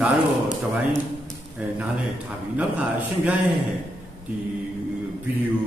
ဒါတော့တပိုင်းအဲနားလဲထားပြီးနောက်တစ်ခါအရှင်ပြရဲ့ဒီဗီဒီယို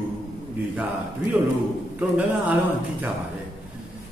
တွေကတပည့်တော်တို့တော်တော်များများအားလုံးအသိကြပါတယ်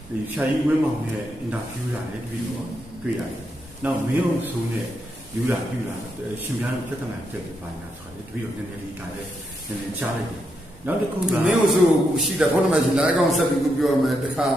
ဒီရှာကြီးဝင်းမောင်ရဲ့အင်တာဗျူးရတယ်တပည့်တော်တွေ့ရတယ်နောက်မင်းအောင်ဆိုးနဲ့ယူလာပြူလာရှင်ပြတို့ပြဿနာတက်ပြီးပါညာဆိုတယ်တပည့်တော်နည်းနည်းလေးဒါလည်းနည်းနည်းကြားလိုက်တယ်နောက်တစ်ခုကမင်းတို့ဆိုရှိတယ်ခေါင်းမရှိလာကောင်ဆက်ပြီးကိုပြောမယ်တခါ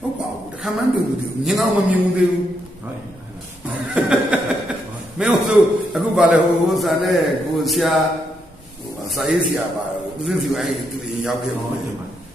ဟုတ်ပါဘူးတခါမှမတွေ့ဘူးသူမြင်အောင်မမြင်ဘူးသေးဘူးဟုတ် မင်းတို့ဆိုအခုပါလေဟိုဟိုဆန်နဲ့ကိုဆရာဟိုစာရေးဆရာပါတော့ဦးစင်းစီဝိုင်းသူရင်ရောက်ခဲ့ပါမယ်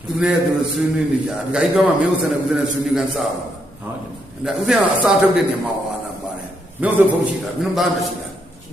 သူနဲ့သူဆွေးနွေးနေကြဒီကိတော့မှမင်းတို့ဆန်နဲ့ဦးစင်းနဲ့ဆွေးနွေးကန်စားအောင်ဟုတ်တယ်ဒါဦးစင်းကအစားထုတ်တဲ့နေမှာပါလားပါတယ်မင်းတို့ဖုန်းရှိတာမင်းတို့သားမရှိတာ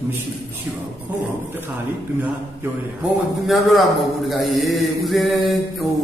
မရှိမရှိပါဘူးဟုတ်ပါဘူးတခါလေးသူများပြောရတာမဟုတ်ဘူးသူများပြောတာမဟုတ်ဘူးတခါကြီးဦးစင်းဟို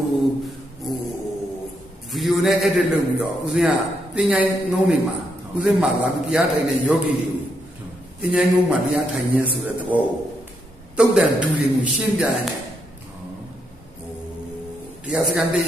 ဟိုဗီဒီယိုနဲ့ edit လုပ်ပြီးတော့ဦးစင်းကတင်ញိုင်းငုံးနေမှာ ဦးစင်းမှာလာပြီးတရားထိုင်တဲ့ယောဂီတွေကိုတင်ញိုင်းငုံးမှာတရားထိုင်ခြင်းဆိုတဲ့သဘောကိုတုတ်တန်ဒူတွေကိုရှင်းပြရတယ်ဟိုတရားစကန်တည်း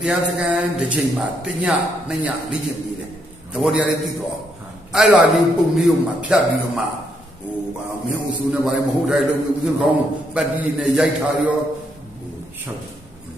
တရားစကန်တစ်ချိန်မှာတညနှစ်ညလေ့ကျင့်ပြီးတယ်သဘောတရားလေးသိတော့အဲ့ဒါလေးပုံလေးကိုမှဖြတ်ပြီးတော့မှဟိုဗာမင်းအုပ်စုနဲ့ဗာလေမဟုတ်တယ်လို့ဦးစင်းကောင်းပတ်တီးနဲ့ရိုက်ထားရောရှောက်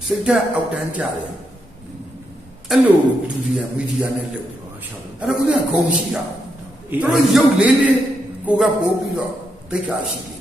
စိတ်ဓာတ်အောက်တန်းကြတယ်အဲ့လိုဒူဒီယာမီဒီယာနဲ့လုပ်တယ်ဟောရှောက် အဲ့တော့ဦးဇင်းကဂုံရှိတာသူတို့ရုပ်လေးလေးကိုကပို့ပြီးတော့တိတ်ခါရှိတယ်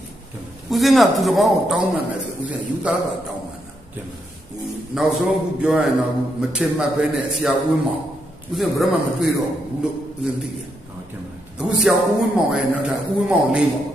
ဦးဇင်းကသူတစ်ပေါင်းကိုတောင်းမှန်မယ်ဆိုဦးဇင်းယူသားပါတောင်းမှန်တာတယ်မနောက်ဆုံးအခုပြောရရင်တော့မထင်မှတ်ပဲနဲ့ဆရာဦးဝင်းမောင်ဦးဇင်းဘယ်တော့မှမတွေ့တော့ဘူးလို့ဦးဇင်းသိတယ်ဟုတ်တယ်မအခုဆရာဦးဝင်းမောင်ရဲ့နောက်ထပ်ဦးဝင်းမောင်လေးပေါ့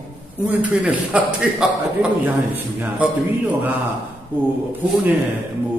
ဦးဝင်းထွေးနဲ့လာတဲ့ဟာအဲ့ဒီလိုရတယ်ရှင်ဗျာတပီးတော်ကဟိုအဖိုးနဲ့ဟို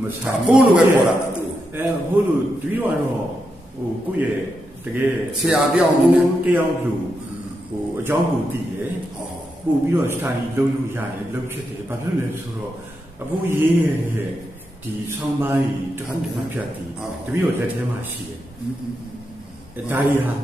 မဆိုင်အဖိုးလိုပဲခေါ်တာလားသူအဲအဖိုးလိုတပီးတော်ကတော့ ဟိုကိုယ့်ရဲ့တကယ်ဆရာတယောက်အနေနဲ့တယောက်လူဟိုအကြောင်းကိုသိတယ်ဟောပို့ပြီးတော့စတာကြီးလုံးလို့ရတယ်လုံးဖြစ်တယ်ဘာဖြစ်လဲဆိုတော့အဖိုးရေးရဲ့ဒီဆောင်းပါးကြီးတခုမှဖြတ်တည်တပီးတော်လက်ထဲမှာရှိတယ်အဲဒါရီဟာ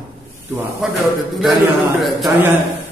သူကဟုတ်တယ်သူလည်းလုပ်လို့တဲ့ဒါရ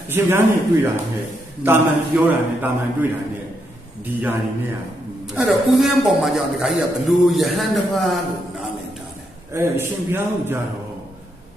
အရှင်ပြားနဲ့တွေ့တာနဲ့တာမန်ပြောတာနဲ့တာမန်တွေ့တာနဲ့ဒီຢာနေနဲ့ကအဲ့တော့ဦးစင်းပေါ်မှာကြောင့်ဒီခါကြီးကဘလို့ယဟန်တစ်ပါးလို့နားလည်တာလေ အဲအရှင်ပြားကိုကြတော့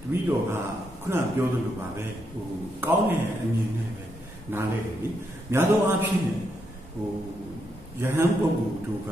တပည့်တော်ကခုနပြောသလိုပါပဲဟိုကောင်းတဲ့အမြင်နဲ့ပဲနားလဲတယ်လीများသောအားဖြင့်ဟိုယဟန်ပုဂ္ဂိုလ်တို့က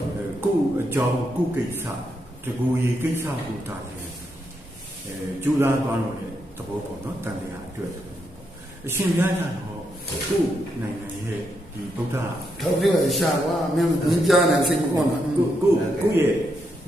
အဲကိုယ့်အကြောင်းကိုယ့်ကိစ္စတကူကြီးကိစ္စကိုတာတယ်အဲကျူလာသွားတော့တဲ့သဘောပေါ့နော်တန်တရားအတွက်ဆိုတော့အရှင်ပြားကြတော့ကိုယ့်နိုင်ငံရဲ့ဒီဗုဒ္ဓထောက်ပြရရှာကွာမင်းမင်းကြားနေစိတ်မကောင်းတာကိုကိုကိုရဲ့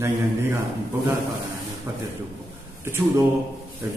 နိုင်ငံတွေကဒီဗုဒ္ဓဘာသာနဲ့ပတ်သက်လို့ပေါ့တချို့တော့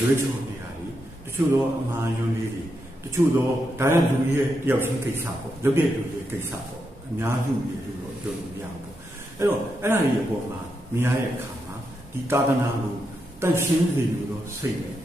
လွဲချော်နေရတယ်တချို့တော့အမှားယွန်းလေးတွေတချို့တော့ဒါရလူရဲ့တယောက်ချင်းကိစ္စပေါ့လုပ်တဲ့လူတွေကိစ္စပေါ့အများစုတွေလို့တော့ပြောလို့မရဘူးပေါ့အဲ့တော့အဲ့ဒါကြီးအပေါ်မှာမြင်ရတဲ့အခါမှာဒီတာသနာကိုတန့်ရှင်းစေလို့တော့စိတ်နဲ့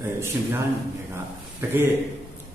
အဲရှင်ပြားနေကတကယ်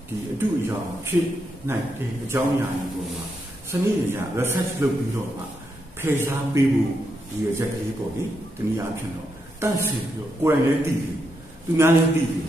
ဒီအတူအယောင်ဖြစ်နိုင်တဲ့အကြောင်းအရာတွေပေါ်မှာစနစ်တကျ research လုပ်ပြီးတော့မှဖယ်ရှားပေးဖို့ ဒီရက်ကလေးပေါ့လေတနည်းအားဖြင့်တော့တန့်ရှင်းပြီးတော့ကိုယ်တိုင်လည်းသိတယ်သူများလည်းသိတယ်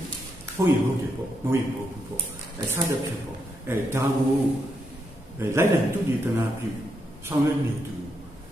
ဟုတ်ရင်ဟုတ်တယ်ပေါ့မဟုတ်ရင်မဟုတ်ဘူးပေါ့အဲစတဲ့ဖြစ်ပေါ့အဲဒါကိုအဲလိုက်လိုက်တူတည်တနာပြုဆောင်ရွက်နေသူ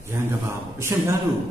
ရန်ကဘာပေါ့အရှင်များတို့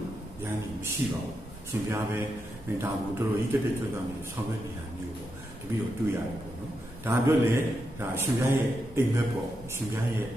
ရန်ကြီးမရှိပါဘူးရှင်ပြားပဲအဲဒါကိုတော်တော်ကြီးတက်တက်ကြွကြွနေဆောင်ရွက်နေတာမျိုးပေါ့တပြီးတော့တွေ့ရတယ်ပေါ့နော်ဒါပြောလေဒါရှင်ပြားရဲ့အိမ်မက်ပေါ့ရှင်ပြားရဲ့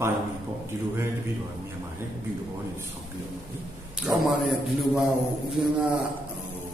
ပါရမီပေါ့ဒီလိုပဲတပြီးတော့မြင်ပါတယ်အပြုသဘောတွေဆောင်ပြီးတော့ပေါ့လေ ကောင်းပါလေဒီလိုပါဟိုဦးစင်းကဟို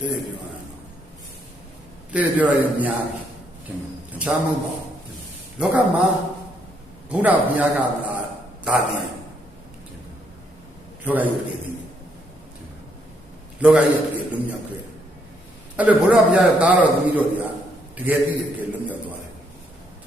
တဲ့ပြောတာတဲ့ပြောရရင်များကျန်ပါတခြားမဟုတ်ပါဘူးလောကမှာဘုရားဘုရားကလာဒါတယ်လောကကြီးတကယ်သိလောကကြီးတကယ်လုံးမြောက်ခဲ့အဲ့လိုဘုရားဘုရားရဲ့သားတော်သမီးတော်တွေကတကယ်သိတယ်တကယ်လုံးမြောက်သွားတယ်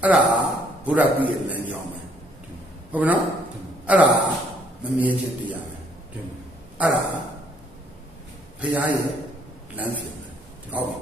အဲ့ဒါဘုရားပြည့်ရဲ့လမ်းကြောင်းပဲဟုတ်ကဲ့နော်အဲ့ဒါ မမြင်ခြင်းတရားပဲကျန်ပါအဲ့ဒါဖရားရဲ့လမ်းစဉ်ပဲဟုတ်ပြီ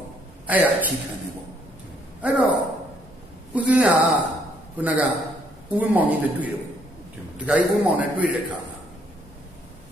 အဲ့ရအချိခံတယ်ပေါ့အဲ့တော့ဦးစင်းကခုနကဦးဝင်းမောင်ကြီးနဲ့တွေ့တယ်ပေါ့ကျန်ပါတခါကြီးဦးဝင်းမောင်နဲ့တွေ့တဲ့အခါမှာ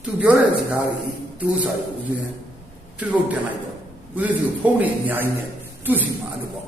သူပြောတဲ့စကားကြီးသူ့ဥစ္စာကိုဦးစင်းဖြစ်လို့တင်လိုက်တော့ဦးစင်းကဖုန်းနေအများကြီးနဲ့သူ့စီမှာအဲ့လိုပေါ့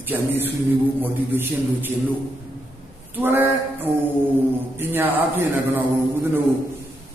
အကြံဉာဏ်ဆွေးနွေးဖို့ motivation လိုချင်လို့ သူကလည်းဟိုပညာအပြင်လည်းကတော့ဦးစင်းတို့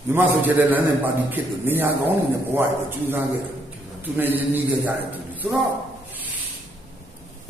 မြမဆိုချက်တဲ့လမ်းနဲ့ပါတီဖြစ်လို့နေညာကောင်းနေတဲ့ဘဝကိုကြိုးစားခဲ့တယ်သူနဲ့ရင်းနှီးခဲ့ကြတယ်သူဆိုတော့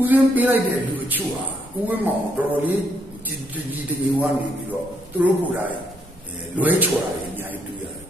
ဦးစင်းပေးလိုက်တဲ့လူအချို့ဟာဦးဝင်းမောင်တော်တော်လေးကြည်ကြည်ကြည်တည်ဝါနေပြီးတော့သူတို့ကိုယ်တိုင်အဲလွဲချော်တာတွေအများကြီးတွေ့ရတယ်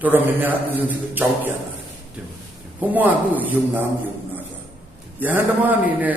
တော်တော်များများဦးစင်းသူအကြောင်းပြန်လာတယ်တင်ပါဘုံဘွားကသူ့ကိုယုံလားမယုံလားဆိုတာယဟန်ဓမ္မအနေနဲ့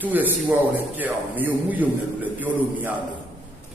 သူ့ရဲ့စီဝါကိုလည်းကြည့်အောင်မယုံမှုယုံတယ်လို့လည်းပြောလို့မရဘူး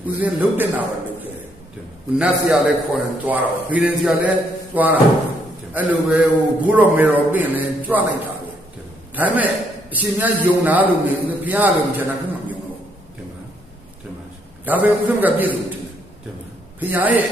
ဦးစင်းလုံးတက်တာပဲလုပ်ခဲ့တယ်တင်ပါနတ်ဆရာလည်းခေါ်ရင်သွားတော့ဗီရင်ဆရာလည်းသွားတာအဲ့လိုပဲဟိုဘိုးတော်မေတော်ပြင်လည်းကြွလိုက်တာပဲတင်ပါဒါပေမဲ့အရှင်မြတ်ယုံလားလို့မြင်ဘုရားလုံးကျွန်တော်ကမှမယုံတော့တင်ပါတင်ပါဒါပဲဦးစင်းကပြည့်စုံတယ်တင်ပါဘုရားရဲ့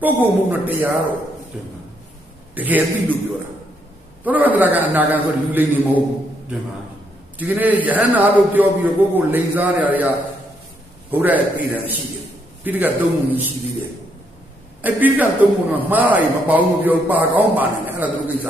ပုဂ္ဂိုလ်မှုနဲ့တရားတော့တင်ပါတကယ်သိလို့ပြောတာတော်တော်ကလာကအနာဂတ်ဆိုလူလိမ့်နေမဟုတ်ဘူးတင်ပါ ဒီကနေ့ယဟန္တာလို့ပြောပြီးတော့ကိုယ့်ကိုယ်လိန်စားနေရတွေကဘုရားရဲ့ပြည်တယ်ရှိတယ်ပိဋကသုံးမှုရှိသေးတယ်အဲပိဋကသုံးမှုတော့မှားတာကြီးမပေါင်းမပြောပါကောင်းပါနေတယ်အဲ့ဒါသူကိစ္စ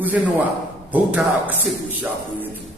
ဦးဇင်းတို့ကဗုဒ္ဓအစ်စ်ကိုရှာဖွေနေတယ်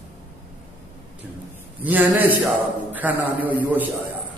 တင်ပါဉာဏ်နဲ့ရှာတာကိုခန္ဓာမျိုးရောရှာရတာ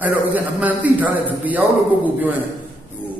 အဲ့တော့ဦးဇင်းအမှန်သိထားတဲ့သူတရားလို့ပုဂ္ဂိုလ်ပြောရင်ဟို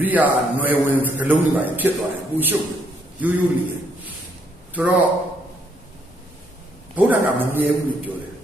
ရိယာနွယ်ဝင်ကလုံးတွေပါဖြစ်သွားတယ်ပူရှုပ်တယ်ယူယူလီတယ်ဆိုတော့ ဘုရားကမမြဲဘူးလို့ပြောတယ်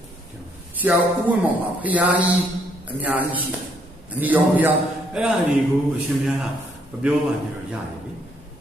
ဆရာဦးဝင်းမောင်မှာဖရာကြီးအများကြီးရှိတယ်အနီရောင်ဖရာအဲ့ဒါဒီကိုအရှင်ဘုရားကမပြောပါနဲ့တော့ရတယ်လေ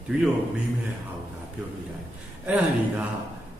တပည့်တော်မင်းမဲ့ဟာကပြောလို့ရတယ်အဲ့ဒါဒီက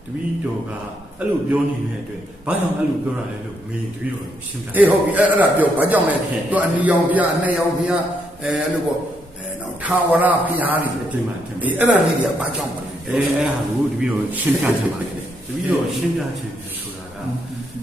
တပည့်တော်ကအဲ့လိုပြောနေတဲ့အတွက်ဘာကြောင့်အဲ့လိုပြောတာလဲလို့မင်းတပည့်တော်ရှင်းပြအေးဟုတ်ပြီအဲ့အဲ့ဒါပြောဘာကြောင့်လဲသူအနီရောင်ဖရာအနှဲ့ရောင်ဖရာအဲအဲ့လိုပေါ့အဲတော့ထာဝရဖရာကြီးတင်ပါတင်ပါအေးအဲ့ဒါကြီးကဘာကြောင့်မလဲအဲအဲ့ဒါကိုတပည့်တော်ရှင်းပြချင်ပါတယ် တပည့်တော်ရှင်းပြချင်တယ်ဆိုတာက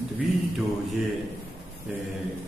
တပည့်တော်ရဲ့အဲ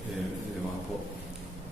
အဲဟောပေါ့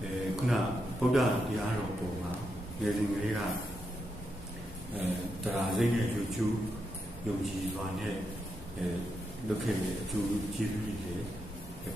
အဲခုနဗုဒ္ဓတရားတော်ပုံမှာငယ်စဉ်ကလေးကအဲတရားစိတ်ရဲ့ယူကျူးယုံကြည်စွာနဲ့အဲလုပ်ခဲ့တဲ့အကျိုးကျေးဇူးတွေလည်း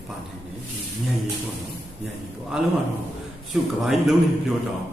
ပါနေတယ်ဒီဉာဏ်ရည်ပေါ့နော်ဉာဏ်ရည်ပေါ့အားလုံးကတော့ရှုပ်ကဘာကြီးလုံးနေပြောတော့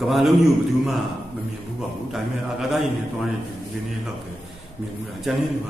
ကဘာလုံးကြီးကိုဘယ်သူမှမမြင်ဘူးပါဘူးဒါပေမဲ့အာကာသရင်နဲ့တွားတဲ့ဒီလေးလေးတော့ပဲမြင်ဘူးလားကျန်တဲ့လူက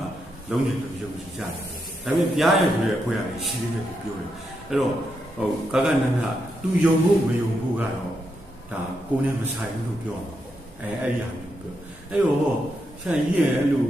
လုံးနေလို့ယုံကြည်ကြတယ်ဒါပေမဲ့ပြားရဆိုတဲ့အဖွဲ့ကလည်းရှိသေးတယ်ပြောတယ်အဲ့တော့ဟိုကာကနန္ဒသူယုံဖို့မယုံဖို့ကတော့ဒါကိုယ်နဲ့မဆိုင်ဘူးလို့ပြောမှာပေါ့အဲအဲ့ဒီဟာမျိုးပြောအဲ့တော့ဆရာကြီးရဲ့အဲ့လို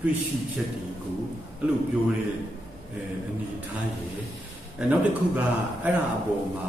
တွေ့ရှိချက်တွေကိုအဲ့လိုပြောတဲ့အဲအနေထားရယ်အဲနောက်တစ်ခုကအဲ့ဒါအပေါ်မှာ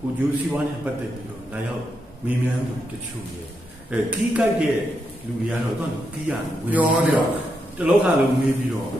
ကိုကျိုးစီးပွားနဲ့ပတ်သက်ပြီးတော့လာရောက်မေးမြန်းသူတချို့ရယ်အဲခီးကိုက်တဲ့လူတွေကတော့တော့ခီးရဝင်ပြောတယ် တလောကလုံးမေးပြီးတော့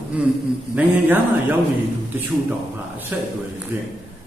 နိုင်ငံသားမှာရောက်နေသူတချို့တောင်မှအဆက်အသွယ်တွေ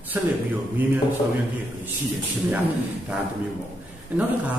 ဆက်လက်ပြီးတော့မေးမြန်းဆောင်ရွက်နေတဲ့ရှိရရှင်ဗျာဒါတမျိုးပေါ့နောက်တစ်ခါ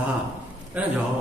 အဲဒါကြောင့်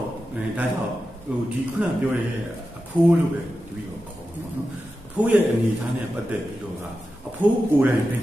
ဒါကြောင့်ဟိုဒီခုနပြောတဲ့အဖိုးလို့ပဲတပြီးတော့ခေါ်ပါတော့အဖိုးရဲ့အနေအထားနဲ့ပတ်သက်ပြီးတော့ကအဖိုးကိုယ်တိုင်ပဲ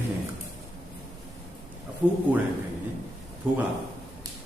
အဖိုးကိုယ်တိုင်ပဲအဖိုးက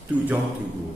သူ့အကြောင်းသူ့ကို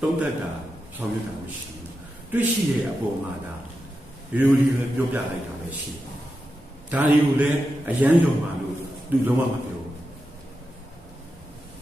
တုံးသက်တာဆောင်ရွက်တာမရှိဘူးတွေ့ရှိတဲ့အပေါ်မှာဒါ ဒီလိုလေးပဲပြောပြလိုက်တာပဲရှိတယ်ဒါတွေကိုလည်းအရန်ယုံပါလို့သူလုံးဝမပြောဘူး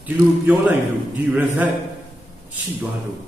ဒီလိုပြောလိုက်လို့ဒီ result ရှိသွားလို့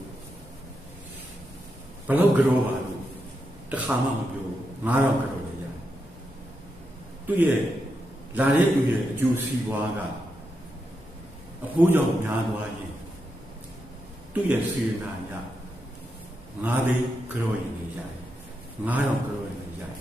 ဘယ်လောက်ကြောပါလို့တစ်ခါမှမပြောဘူး9000ကြောလည်းရတယ်သူ့ရဲ့လာတဲ့သူရဲ့အကျိုးစီးပွားကအဖိုးကြောင့်များသွားရင်သူ့ရဲ့စေနာရ9သိန်းကြောရင်လည်းရတယ် ငါးရောင်ကလေးနဲ့ရိုက်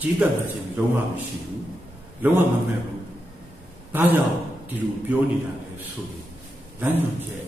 ကြီးတက်တဲ့ချင်းလုံးဝမရှိဘူးလုံးဝမမဲ့ဘူးဒါကြောင့်ဒီလိုပြောနေတာလဲဆိုရင်လမ်းညွှန်ချက်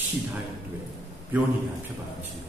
ရှိထားတဲ့အတွက်ပြောနေတာဖြစ်ပါလိမ့်ရှင်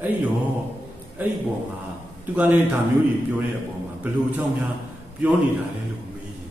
အဲ့ဒီတော့အဲ့ဒီပုံမှာသူကလည်းဒါမျိုးကြီးပြောတဲ့အပေါ်မှာဘယ်လိုကြောင့်များပြောနေတာလဲလို့မေးရင်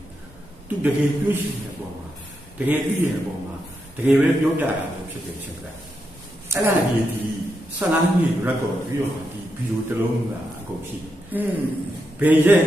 သူတကယ်တွေးရှိတဲ့အပေါ်မှာတကယ်သိတဲ့အပေါ်မှာတကယ်ပဲပြောပြတာလို့ဖြစ်တယ်ချင်းကအဲ့ဒါဒီဒီ ဆလာနှစ် record ပြီးတော့ဒီဗီဒီယိုတစ်လုံးကအကုန်ရှိတယ်อืมဘယ်ရက်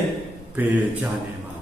ဘယ်ကြာနေမှာ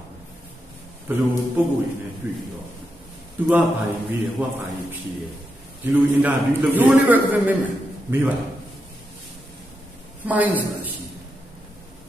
ဘယ်လိုပုံကိုယ်ရင်းနဲ့တွေ့ပြီးတော့သူကဘာရင်ပြီးတယ်ဟိုကဘာရင်ဖြေတယ်ဒီလိုအင်တာဗျူးလုပ်ဒီလိုလေးပဲဦးစင်းမင်းမယ်မေးပါလားမှိုင်းဆိုတာရှိ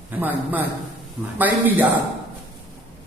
တယ်မှိုင်းမှိုင်းမှိုင်းမှိုင်းမိတာ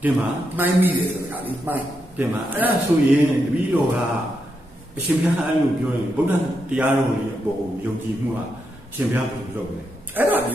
တင်ပါမှိုင်းမိတယ်ဆိုတာကလေမှိုင်းတင်ပါအဲ့ဒါဆိုရင်တပည့်တော်က အရှင်ဘုရားအဲ့လိုပြောရင်ဗုဒ္ဓတရားတော်ကြီးအပေါ်ကိုယုံကြည်မှုကအရှင်ဘုရားဘယ်လိုလုပ်လဲအဲ့ဒါမျိုး